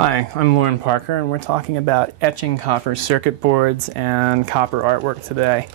Hi, I'm Lorin Parker, and we're talking about etching copper circuit boards and copper artwork today.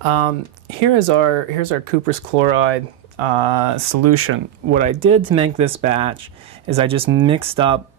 Um, here is our, here's our cuprous chloride uh, solution. What I did to make this batch is I just mixed up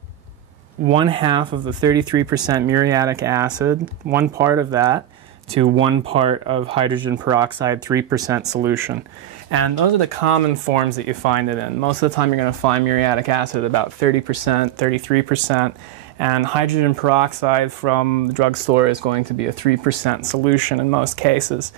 one half of the 33% muriatic acid, one part of that, to one part of hydrogen peroxide 3% solution. And those are the common forms that you find it in. Most of the time you're going to find muriatic acid about 30%, 33%, and hydrogen peroxide from the drugstore is going to be a 3% solution in most cases.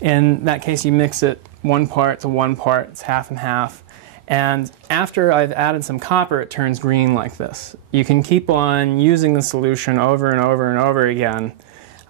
In that case, you mix it one part to one part, it's half and half. And after I've added some copper, it turns green like this. You can keep on using the solution over and over and over again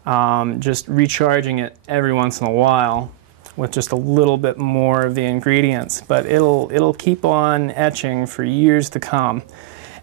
um, just recharging it every once in a while with just a little bit more of the ingredients, but it'll, it'll keep on etching for years to come.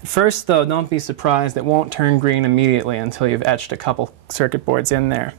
First though, don't be surprised, it won't turn green immediately until you've etched a couple circuit boards in there.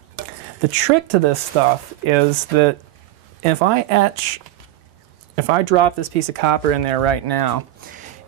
The trick to this stuff is that if I etch, if I drop this piece of copper in there right now,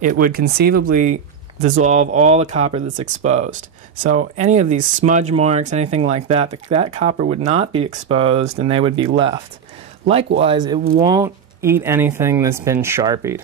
it would conceivably dissolve all the copper that's exposed. So any of these smudge marks, anything like that, that copper would not be exposed and they would be left. Likewise, it won't eat anything that's been sharpied.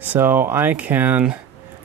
So I can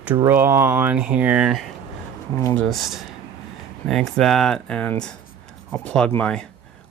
draw on here. We'll just make that and I'll plug my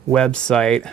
website.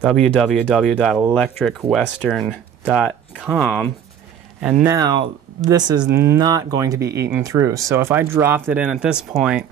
www.electricwestern.com and now this is not going to be eaten through. So if I dropped it in at this point,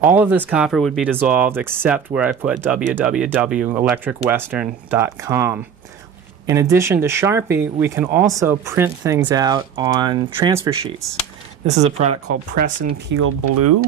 all of this copper would be dissolved except where I put www.electricwestern.com. In addition to Sharpie, we can also print things out on transfer sheets. This is a product called Press and Peel Blue,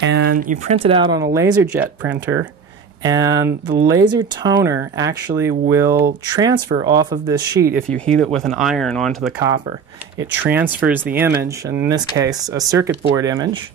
and you print it out on a LaserJet printer and the laser toner actually will transfer off of this sheet if you heat it with an iron onto the copper. It transfers the image, in this case a circuit board image,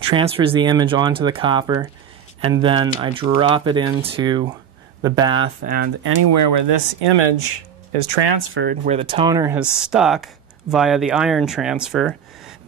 transfers the image onto the copper, and then I drop it into the bath and anywhere where this image is transferred, where the toner has stuck via the iron transfer,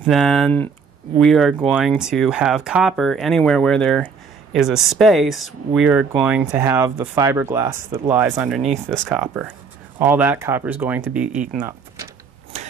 then we are going to have copper anywhere where there is a space, we are going to have the fiberglass that lies underneath this copper. All that copper is going to be eaten up.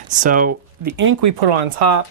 So the ink we put on top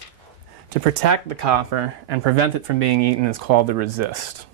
to protect the copper and prevent it from being eaten is called the resist.